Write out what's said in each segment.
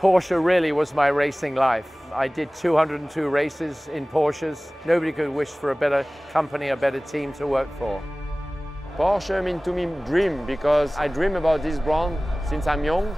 Porsche really was my racing life. I did 202 races in Porsches. Nobody could wish for a better company, a better team to work for. Porsche mean to me dream because I dream about this brand since I'm young.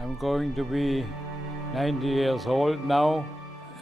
I'm going to be 90 years old now.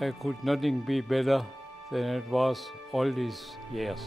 I could nothing be better than it was all these years.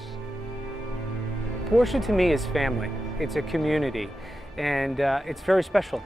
Porsche to me is family. It's a community and uh, it's very special.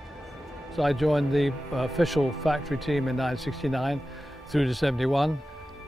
So I joined the official factory team in 1969 through to 71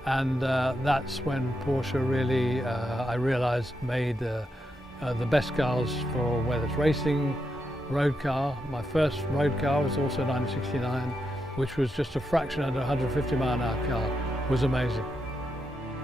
and uh, that's when Porsche really, uh, I realized, made uh, uh, the best cars for whether it's racing, road car. My first road car was also 1969, which was just a fraction under 150 mile an hour car. It was amazing.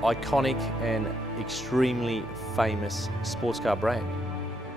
Iconic and extremely famous sports car brand.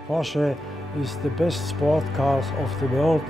Porsche is the best sport cars of the world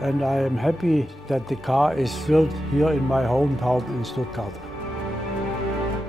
and I am happy that the car is built here in my hometown in Stuttgart.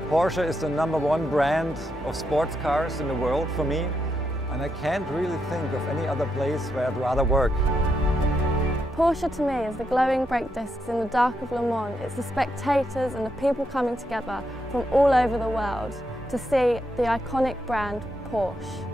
Porsche is the number one brand of sports cars in the world for me and I can't really think of any other place where I'd rather work. Porsche to me is the glowing brake discs in the dark of Le Mans. It's the spectators and the people coming together from all over the world to see the iconic brand Porsche.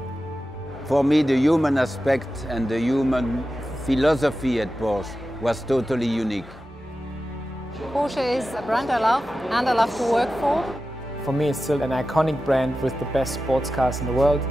For me, the human aspect and the human philosophy at Porsche was totally unique. Porsche is a brand I love and I love to work for. For me, it's still an iconic brand with the best sports cars in the world.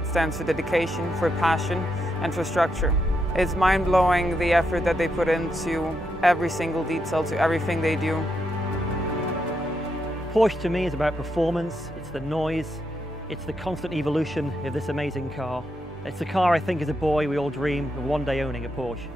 It stands for dedication, for passion, and for structure. It's mind-blowing the effort that they put into every single detail, to everything they do. Porsche to me is about performance, it's the noise, it's the constant evolution of this amazing car. It's the car I think as a boy we all dream of one day owning a Porsche.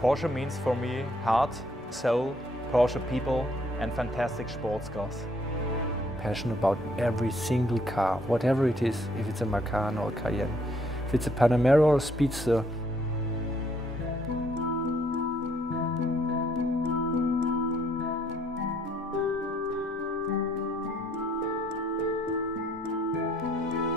Porsche means for me heart, soul, Porsche people and fantastic sports cars. Passion about every single car, whatever it is, if it's a Macan or a Cayenne, if it's a Panamera or a Speedster,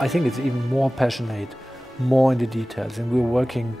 I think it's even more passionate, more in the details, and we're working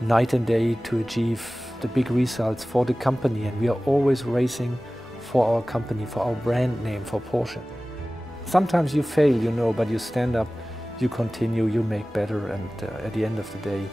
night and day to achieve the big results for the company, and we are always racing for our company, for our brand name, for Porsche. Sometimes you fail, you know, but you stand up, you continue, you make better, and uh, at the end of the day,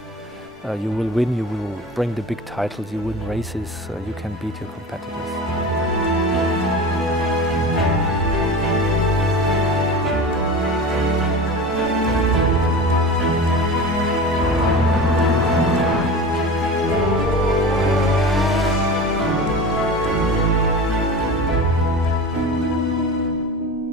uh, you will win, you will bring the big titles, you win races, uh, you can beat your competitors.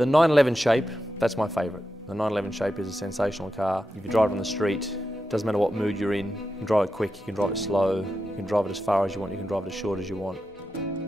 The 911 shape, that's my favourite. The 911 shape is a sensational car. If you drive it on the street, doesn't matter what mood you're in, you can drive it quick, you can drive it slow, you can drive it as far as you want, you can drive it as short as you want.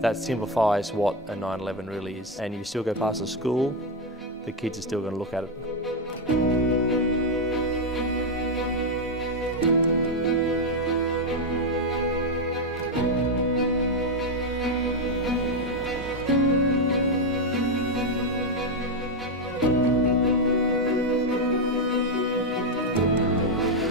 That simplifies what a 911 really is. And if you still go past the school, the kids are still going to look at it.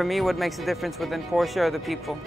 For me, what makes a difference within Porsche are the people.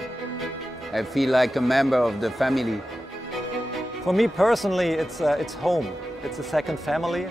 I feel like a member of the family. For me personally, it's, uh, it's home. It's a second family.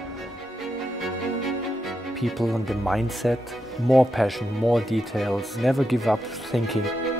People and the mindset, more passion, more details, never give up thinking.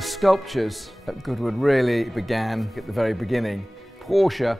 The sculptures at Goodwood really began at the very beginning. Porsche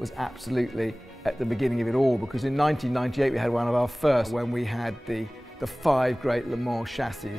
was absolutely at the beginning of it all because in 1998 we had one of our first when we had the, the five great Le Mans chassis.